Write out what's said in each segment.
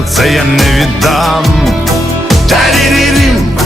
розбите серце я не віддам. Тарірірім,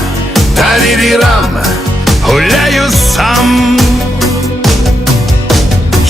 тарірірам, гуляю сам.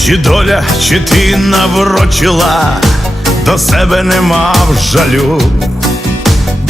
Чи доля, чи ти наврочила, до себе не мав жалю,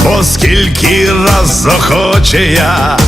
бо скільки раз захоче я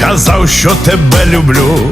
казав, що тебе люблю.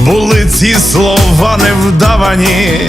Були ці слова невдавані,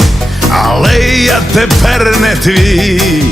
але я тепер не твій.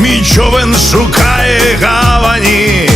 Мій човен шукає гавані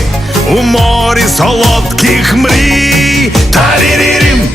у морі солодких мрій. Тарірірім,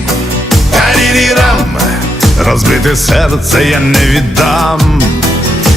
тарірірам, розбите серце я не віддам.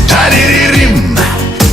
Тарірірім,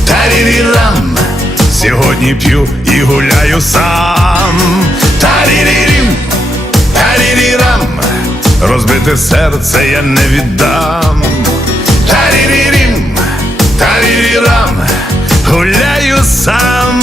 тарірірам, сьогодні п'ю і гуляю сам. Тарірірім, тарірірам, розбите серце я не віддам. Тарірірім, тарірірам, гуляю сам.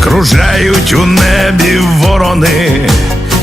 Кружляють у небі ворони,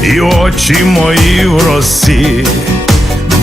і очі мої в росі,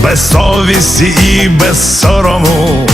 без совісті і без сорому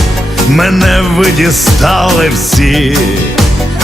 мене видістали всі.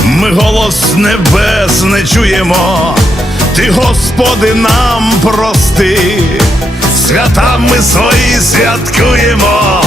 Ми голос небес не чуємо, ти, Господи, нам прости, свята ми свої святкуємо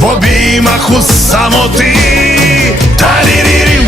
в обіймах у самоти. Тарірірім,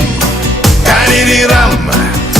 тарірірам,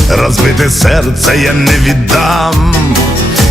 розбите серце я не віддам.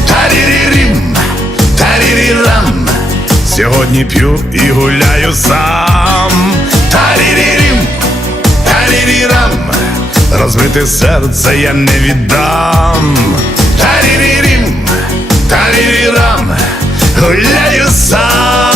Тарірірім, тарірірам, сьогодні п'ю і гуляю сам. Тарірірім, тарірірам, розбите серце я не віддам. Тарірірім, тарірірам, гуляю сам.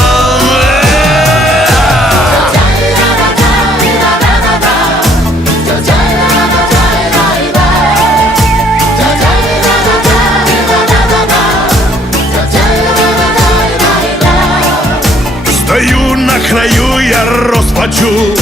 Краю, я розпачу,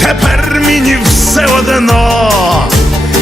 тепер мені все одно.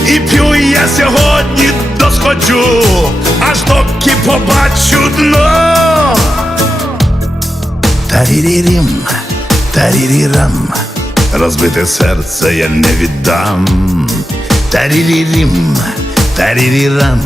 І п'ю я сьогодні досхочу, аж доки побачу дно. Тарірірім, тарірірам, розбите серце я не віддам. Тарірірім, тарірірам,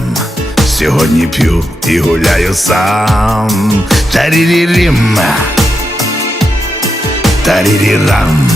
сьогодні п'ю і гуляю сам. Тарірірім. Тарірірам.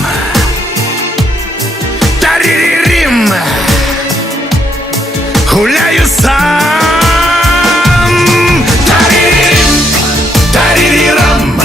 Тарірірім. Гуляю сам. Тарірім. Тарірірам.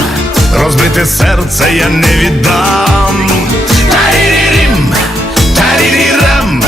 Розбите серце я не віддам. Тарірірім. Тарірірам.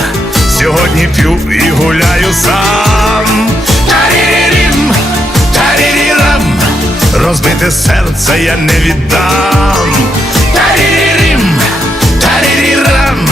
Сьогодні п'ю і гуляю сам. Розбите серце я не віддам. Тарірім, тарірірам,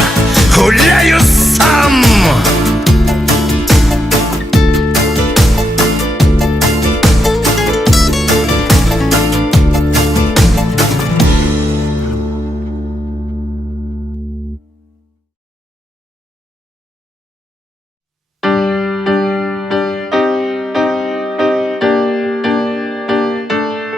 гуляю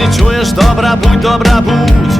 Ти чуєш, добра будь, добра будь,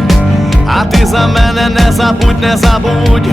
а ти за мене не забудь, не забудь,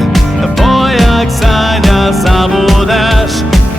бо як Саня забудеш,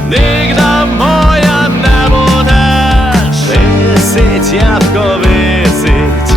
нігда моя не будеш. Висить, ябко висить,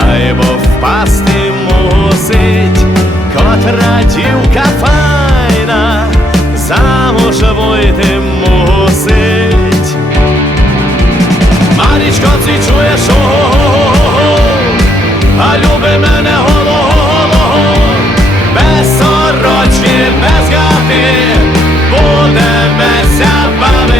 айбо впасти мусить,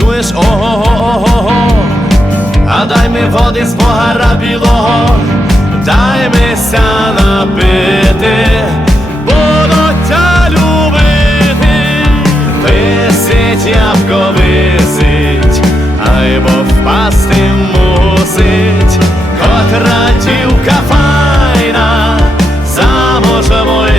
Чуєш? Ого-го-ого-го, а дай ми води з погара білого, дай ми сяна.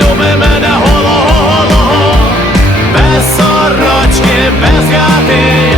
любить мене голого голого, без сорочки, без гати,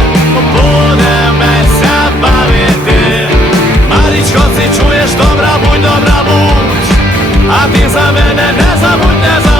будемеся бавити. Марічко, ти чуєш, добра будь, добра будь, а ти за мене не забудь, не забудь.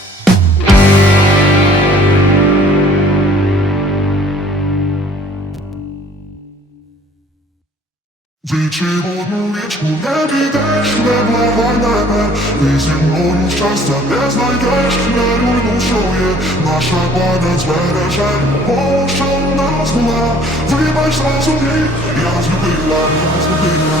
never had that bad Reason on trust that there's my cash Not on no show yet Наша память бережем Мовчав нас була Вибач нас у ній Я злюбила, я злюбила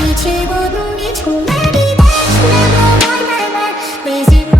Речі в одну ніч у мене Десь не бувай мене Reason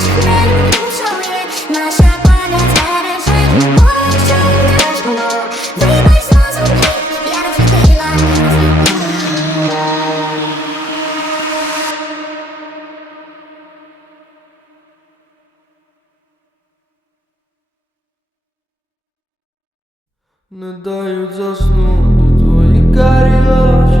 Не дають заснути твої карі очі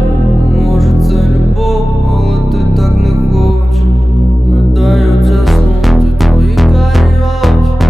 Може це любов, але ти так не хочеш. Не дають заснути твої карі очі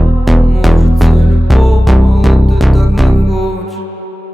Може це любов, але ти так не хочеш.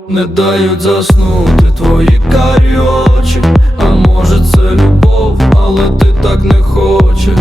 Не дають заснути твої карі очі А може це любов, але ти так не хочеш.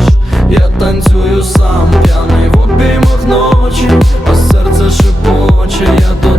Я танцюю сам, п'яний в обіймах ночі, а серце шепоче, я тут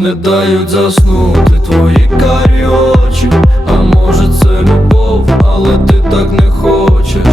не дають заснути твої карі очі, а може це любов, але ти так не хочеш,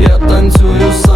я танцюю сам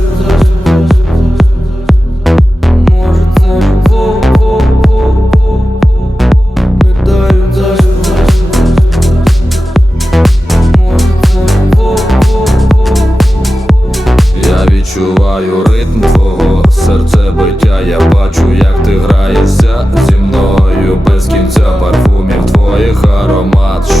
Я бачу, як ти граєшся зі мною без кінця парфумів твоїх аромат.